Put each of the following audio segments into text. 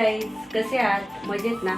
कसे आहात? मजेत ना?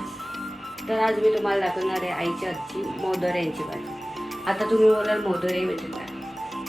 तर आज मी तुम्हाला दाखवणार आहे आईच्या आजची मोदोऱ्यांची भाजी आता तुम्ही बोलाल मोदोरे म्हणजे काय?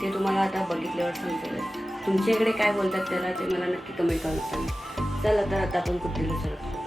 ते तुम्हाला आता बघितल्यावर समजेल. तुमच्याकडे काय बोलतात त्याला ते मला नक्की कमेंट करून सांगा. चला तर आता आपण कुठलीला सुरुवात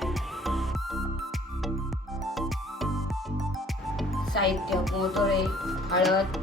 साहित्य मोदोरे हळद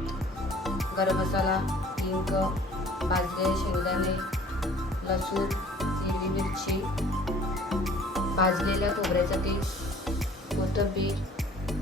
गरम मसाला हिंग भाजलेले शेंगदाणे लसूण हिरवी मिरची भाजलेल्या खोबऱ्याचं तेल कोथिंबीर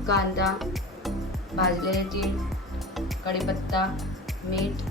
कांदा भाजलेले तीळ कढीपत्ता मीठ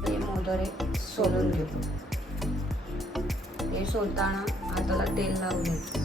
हे मोदरे सोलून घेऊ हे सोलताना हाताला तेल लावून घ्यायचं.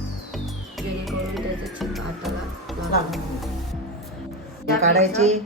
जेणेकरून त्याचं चिप हाताला लागू ती काढायची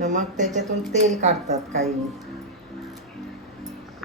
मग त्याच्यातून तेल काढतात काही.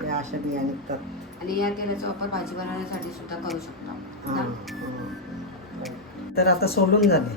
या अशा बिया निघतात. आणि या तेलाचा वापर भाजी बनवण्यासाठी सुद्धा करू शकतो. ना? तर आता सोलून झाले.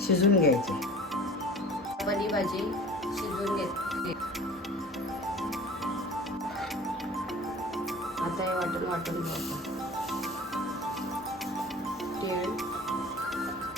शिजून घ्यायचे. आपण ही भाजी शिजवून घेतली आता हे वाटून वाटून घ्यायचं. तीळ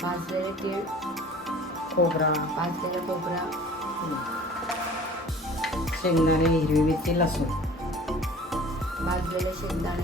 भाजलेले तीळ खोबरा. भाजलेला खोबरा. शेंगदाणे हिरवी मिरची लसूण. भाजलेले शेंगदाणे.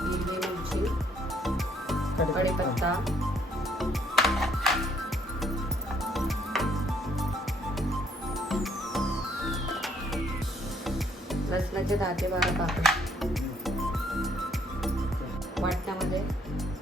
हिरवी मिरची. कढीपत्ता. लसणाचे दहा ते बारा पाकळी वाटणामध्ये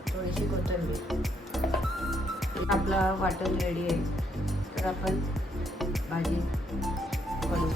थोडीशी कोथिंबीर. आपलं वाटण रेडी आहे. तर आपण भाजी. करू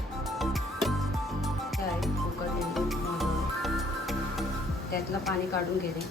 मोदक. त्यातलं पाणी काढून घेणे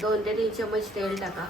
दोन ते तीन चमच तेल टाका.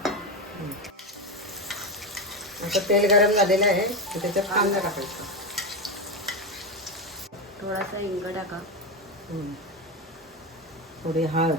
आता तेल गरम झालेलं आहे त्याच्यात कांदा टाकायचा. थोडासा हिंग टाका. थोडी हळद.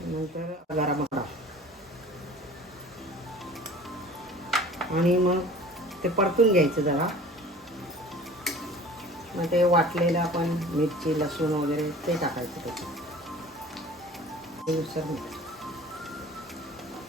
नंतर गरम मसाला आणि मग ते परतून घ्यायचं जरा. मग ते वाटलेलं आपण मिरची लसूण वगैरे ते टाकायचं त्याच्यात.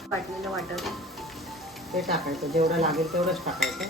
वाटलेलं वाटण ते टाकायचं. जेवढं लागेल तेवढंच टाकायचं.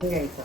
घ्यायचं.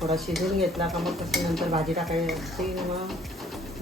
थोडा शिजून घेतला का मग तसं नंतर भाजी टाकायची मग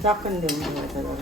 झाकण देऊन ठेवायचं जरा.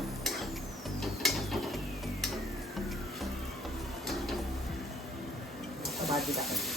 भाजी टाकायची.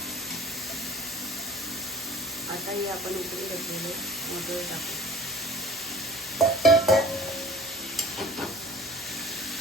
आता हे आपण उकळी घेतलेले मोदक टाकू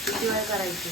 किती वेळ करायची?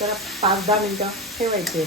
त्याला पाच दहा मिनटं ठेवायचे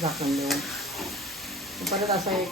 झाकण देऊन. परत असं एक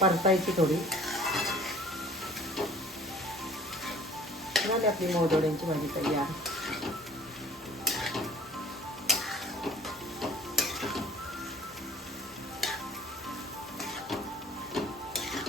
परतायची थोडी. झाली आपली मोदोड्यांची भाजी तयार.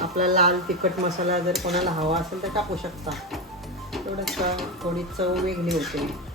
आपला लाल तिखट मसाला जर कोणाला हवा असेल तर टाकू शकता. तेवढंच का? थोडी चव वेगळी होते.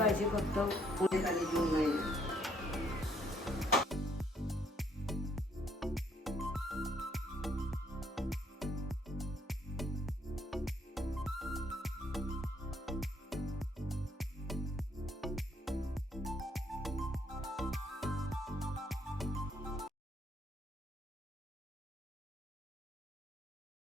पाहिजे भाजी फक्त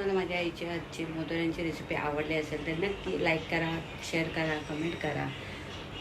तुम्हाला माझ्या आईच्या आजची मोदऱ्यांची रेसिपी आवडली असेल तर नक्की लाईक करा शेअर करा कमेंट करा.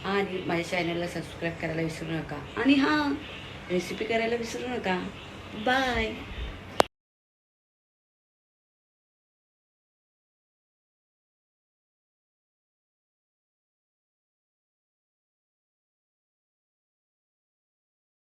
आणि माझ्या चॅनलला सबस्क्राईब करायला विसरू नका. आणि हां रेसिपी करायला विसरू नका. बाय